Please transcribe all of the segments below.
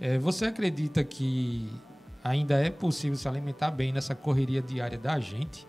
É, você acredita que ainda é possível se alimentar bem nessa correria diária da gente?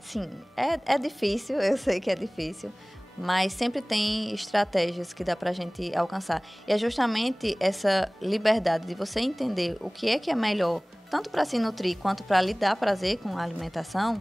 Sim, é, é difícil, eu sei que é difícil, mas sempre tem estratégias que dá para a gente alcançar. E é justamente essa liberdade de você entender o que é que é melhor, tanto para se nutrir quanto para lhe dar prazer com a alimentação,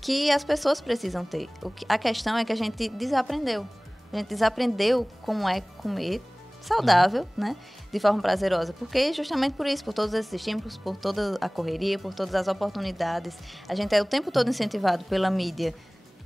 que as pessoas precisam ter. Que, a questão é que a gente desaprendeu. A gente desaprendeu como é comer saudável, uhum. né? De forma prazerosa. Porque justamente por isso, por todos esses estímulos, por toda a correria, por todas as oportunidades. A gente é o tempo todo incentivado pela mídia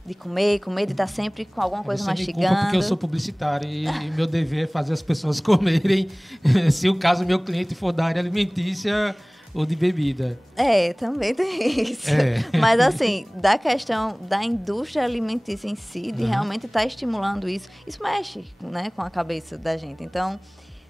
de comer, comer, de estar sempre com alguma coisa Você mastigando. Me culpa porque eu sou publicitário e, e meu dever é fazer as pessoas comerem. Se o caso meu cliente for da área alimentícia, ou de bebida. É, também tem isso. É. Mas assim, da questão da indústria alimentícia em si, de uhum. realmente estar tá estimulando isso, isso mexe né, com a cabeça da gente. Então,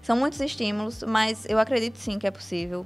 são muitos estímulos, mas eu acredito sim que é possível.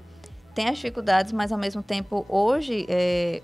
Tem as dificuldades, mas ao mesmo tempo, hoje, é,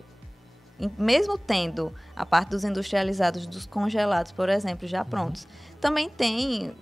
mesmo tendo a parte dos industrializados, dos congelados, por exemplo, já prontos, uhum. também tem.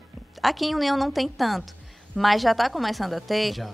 Aqui em União não tem tanto, mas já está começando a ter. Já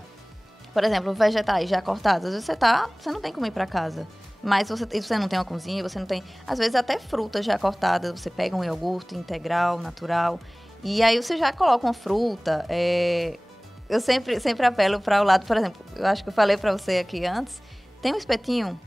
por exemplo, vegetais já cortados, às vezes você tá, você não tem como ir para casa. Mas você, você não tem uma cozinha, você não tem. Às vezes até frutas já cortadas, você pega um iogurte integral, natural. E aí você já coloca uma fruta. É, eu sempre, sempre apelo para o lado, por exemplo, eu acho que eu falei para você aqui antes, tem um espetinho.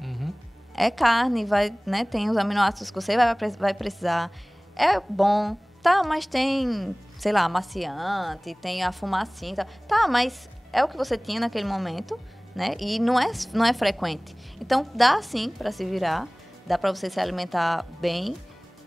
Uhum. É carne, vai, né, tem os aminoácidos que você vai, vai precisar. É bom, tá, mas tem, sei lá, amaciante, tem a fumacinha. Tá, tá mas é o que você tinha naquele momento, né? E não é, não é frequente. Então, dá sim para se virar, dá para você se alimentar bem.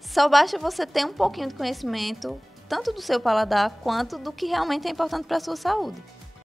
Só basta você ter um pouquinho de conhecimento, tanto do seu paladar quanto do que realmente é importante para a sua saúde.